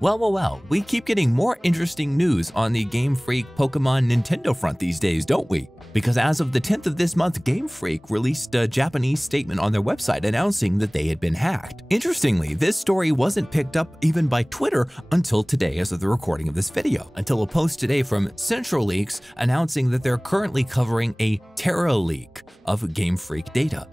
Well, well, well, we keep getting more interesting news on the Game Freak Pokemon Nintendo front these days, don't we? Because as of the 10th of this month, Game Freak released a Japanese statement on their website announcing that they had been hacked. Interestingly, this story wasn't picked up even by Twitter until today as of the recording of this video, until a post today from Centro Leaks announcing that they're currently covering a Teraleak of Game Freak data.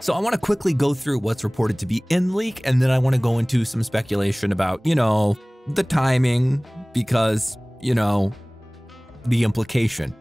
So I want to quickly go through what's reported to be in leak, and then I want to go into some speculation about, you know, the timing because, you know, the implication.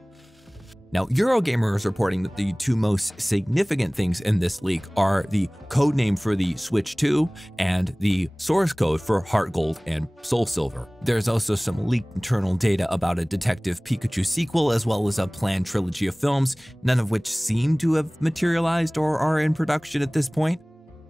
Now, Eurogamer is reporting that the two most significant things in this leak are the code name for the Switch 2 and the source code for Heart Gold and Soul Silver. There's also some leaked internal data about a Detective Pikachu sequel as well as a planned trilogy of films, none of which seem to have materialized or are in production at this point.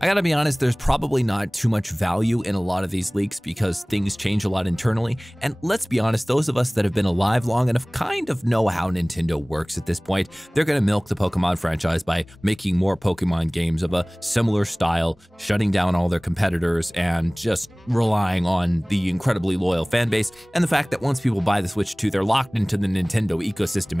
I gotta be honest, there's probably not too much value in a lot of these leaks because things change a lot internally. And let's be honest, those of us that have been alive long enough kind of know how Nintendo works at this point. They're gonna milk the Pokemon franchise by making more Pokemon games of a similar style, shutting down all their competitors, and just relying on the incredibly loyal fan base and the fact that once people buy the Switch 2, they're locked into the Nintendo ecosystem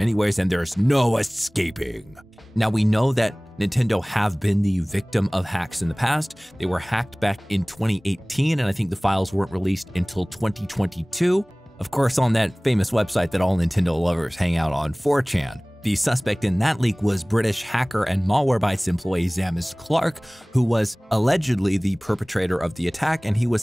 anyways, and there's no escaping. Now we know that Nintendo have been the victim of hacks in the past. They were hacked back in 2018, and I think the files weren't released until 2022. Of course, on that famous website that all Nintendo lovers hang out on, 4chan. The suspect in that leak was British hacker and Malwarebytes employee Zammis Clark, who was allegedly the perpetrator of the attack, and he was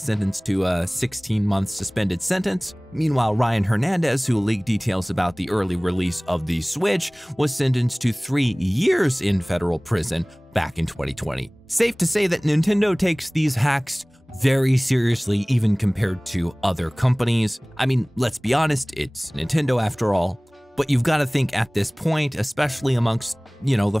sentenced to a 16-month suspended sentence. Meanwhile, Ryan Hernandez, who leaked details about the early release of the Switch, was sentenced to three years in federal prison back in 2020. Safe to say that Nintendo takes these hacks very seriously even compared to other companies. I mean, let's be honest, it's Nintendo after all. But you've got to think at this point, especially amongst, you know, the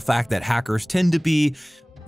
fact that hackers tend to be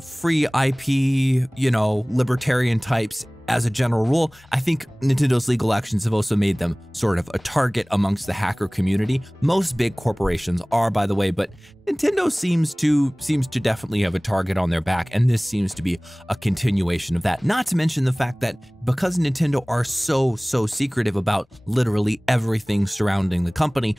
free IP, you know, libertarian types as a general rule, I think Nintendo's legal actions have also made them sort of a target amongst the hacker community. Most big corporations are, by the way, but Nintendo seems to seems to definitely have a target on their back, and this seems to be a continuation of that. Not to mention the fact that because Nintendo are so, so secretive about literally everything surrounding the company,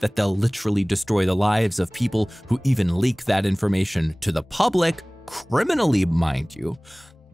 that they'll literally destroy the lives of people who even leak that information to the public, criminally, mind you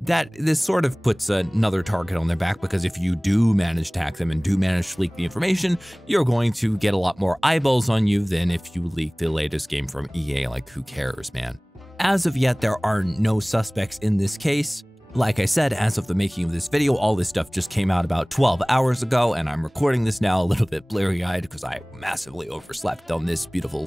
that this sort of puts another target on their back because if you do manage to hack them and do manage to leak the information, you're going to get a lot more eyeballs on you than if you leak the latest game from EA, like who cares, man. As of yet, there are no suspects in this case. Like I said, as of the making of this video, all this stuff just came out about 12 hours ago, and I'm recording this now a little bit blurry-eyed because I massively overslept on this beautiful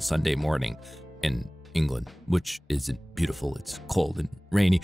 Sunday morning in England, which isn't beautiful. It's cold and rainy.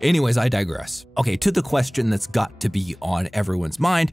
Anyways, I digress. Okay, to the question that's got to be on everyone's mind.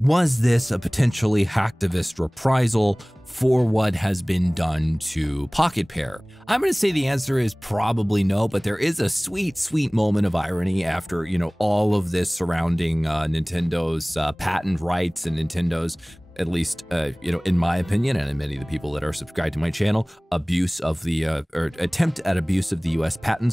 Was this a potentially hacktivist reprisal for what has been done to Pocket Pair? I'm going to say the answer is probably no, but there is a sweet, sweet moment of irony after, you know, all of this surrounding uh, Nintendo's uh, patent rights and Nintendo's at least, uh, you know, in my opinion, and in many of the people that are subscribed to my channel, abuse of the, uh, or attempt at abuse of the US patent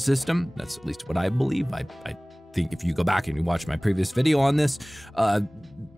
system. That's at least what I believe. I, I think if you go back and you watch my previous video on this, uh,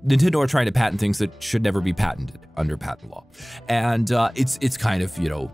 Nintendo are trying to patent things that should never be patented under patent law. And uh, it's, it's kind of, you know,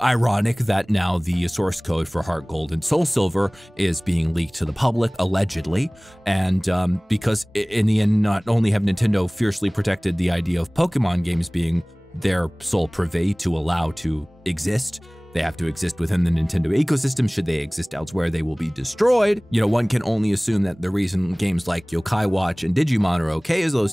ironic that now the source code for Heart Gold and Soul Silver is being leaked to the public, allegedly. And um, because in the end, not only have Nintendo fiercely protected the idea of Pokemon games being their sole purvey to allow to exist, they have to exist within the Nintendo ecosystem. Should they exist elsewhere, they will be destroyed. You know, one can only assume that the reason games like Yokai Watch and Digimon are okay is those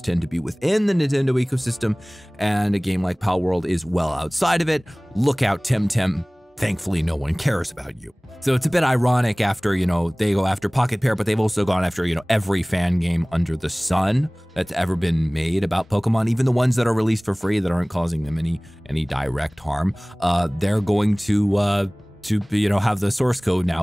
tend to be within the Nintendo ecosystem, and a game like Palworld is well outside of it. Look out, Temtem. Thankfully, no one cares about you. So it's a bit ironic after, you know, they go after Pocket Pair, but they've also gone after, you know, every fan game under the sun that's ever been made about Pokemon, even the ones that are released for free that aren't causing them any any direct harm. Uh, they're going to uh, to you know have the source code now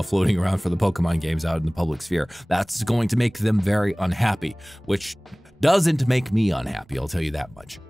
floating around for the Pokemon games out in the public sphere. That's going to make them very unhappy, which doesn't make me unhappy, I'll tell you that much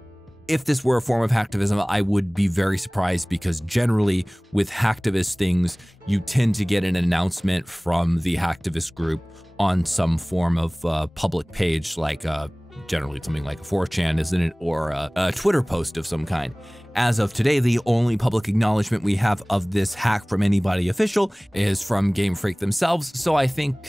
if this were a form of hacktivism, I would be very surprised because generally with hacktivist things, you tend to get an announcement from the hacktivist group on some form of uh, public page like uh, generally something like a 4chan, isn't it? Or a, a Twitter post of some kind. As of today, the only public acknowledgement we have of this hack from anybody official is from Game Freak themselves, so I think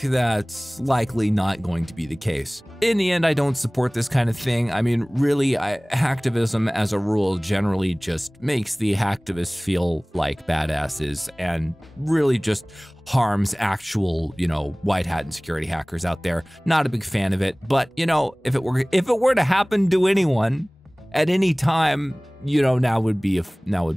that's likely not going to be the case. In the end, I don't support this kind of thing. I mean, really, I, hacktivism as a rule generally just makes the hacktivists feel like badasses and really just harms actual, you know, white hat and security hackers out there. Not a big fan of it, but you know, if it were if it were to happen to anyone at any time, you know, now would be a now would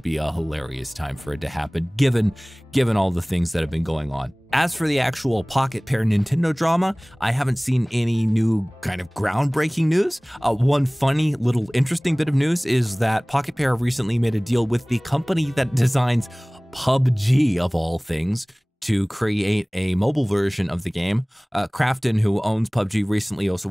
be a hilarious time for it to happen, given given all the things that have been going on. As for the actual Pocket Pair Nintendo drama, I haven't seen any new kind of groundbreaking news. Uh, one funny little interesting bit of news is that Pocket Pair recently made a deal with the company that designs PUBG of all things to create a mobile version of the game. Uh, Krafton, who owns PUBG, recently also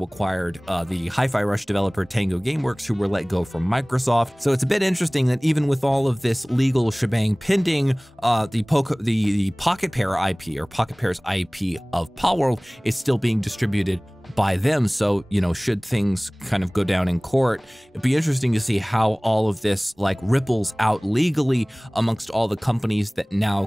acquired uh, the Hi-Fi Rush developer Tango Gameworks, who were let go from Microsoft. So it's a bit interesting that even with all of this legal shebang pending, uh, the, the, the Pocket Pair IP or Pocket Pair's IP of Palworld is still being distributed by them. So, you know, should things kind of go down in court, it'd be interesting to see how all of this like ripples out legally amongst all the companies that now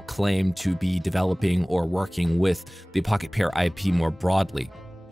claim to be developing or working with the Pocket Pair IP more broadly.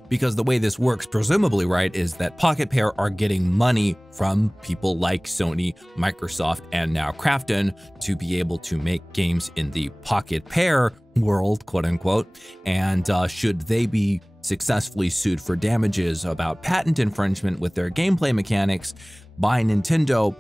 Because the way this works, presumably, right, is that Pocket Pair are getting money from people like Sony, Microsoft, and now Krafton to be able to make games in the Pocket Pair world, quote unquote. And uh, should they be successfully sued for damages about patent infringement with their gameplay mechanics by Nintendo,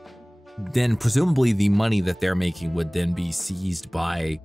then presumably the money that they're making would then be seized by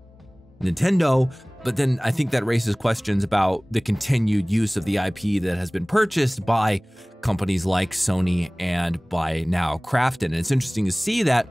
Nintendo. But then I think that raises questions about the continued use of the IP that has been purchased by companies like Sony and by now Krafton. And it's interesting to see that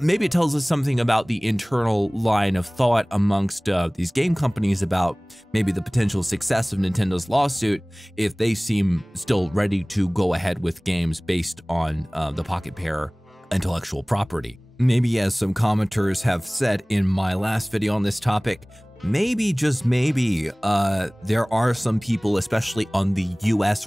maybe it tells us something about the internal line of thought amongst uh, these game companies about maybe the potential success of Nintendo's lawsuit if they seem still ready to go ahead with games based on uh, the Pocket Pair intellectual property. Maybe as some commenters have said in my last video on this topic, maybe, just maybe, uh, there are some people, especially on the US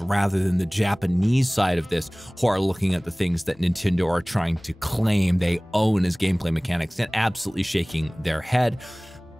rather than the Japanese side of this, who are looking at the things that Nintendo are trying to claim they own as gameplay mechanics and absolutely shaking their head.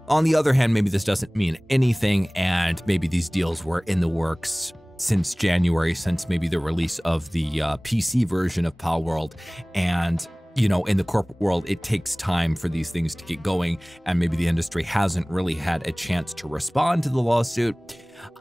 On the other hand, maybe this doesn't mean anything, and maybe these deals were in the works since January, since maybe the release of the uh, PC version of Palworld, and you know, in the corporate world, it takes time for these things to get going, and maybe the industry hasn't really had a chance to respond to the lawsuit.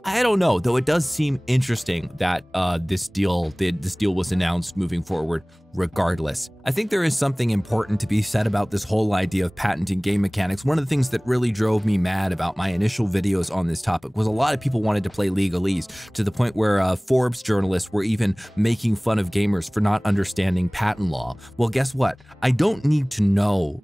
I don't know, though it does seem interesting that uh, this deal this deal was announced moving forward regardless. I think there is something important to be said about this whole idea of patenting game mechanics. One of the things that really drove me mad about my initial videos on this topic was a lot of people wanted to play legalese to the point where uh, Forbes journalists were even making fun of gamers for not understanding patent law. Well, guess what? I don't need to know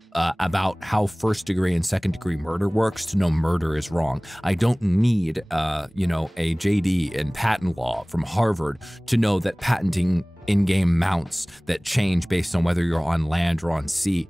uh, about how first degree and second degree murder works to know murder is wrong. I don't need, uh, you know, a JD in patent law from Harvard to know that patenting in-game mounts that change based on whether you're on land or on sea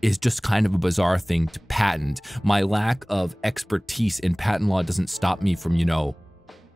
is just kind of a bizarre thing to patent. My lack of expertise in patent law doesn't stop me from, you know,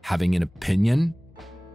having an opinion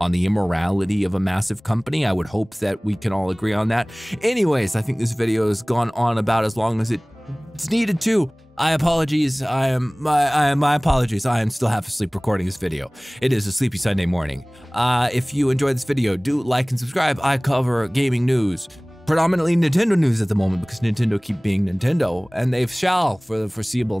on the immorality of a massive company. I would hope that we can all agree on that. Anyways, I think this video has gone on about as long as it's needed to. I apologies. I am my I am my apologies. I am still half asleep recording this video. It is a sleepy Sunday morning. Uh, if you enjoyed this video, do like and subscribe. I cover gaming news, predominantly Nintendo news at the moment because Nintendo keep being Nintendo, and they shall for the foreseeable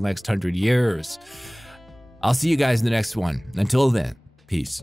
next hundred years. I'll see you guys in the next one. Until then, peace.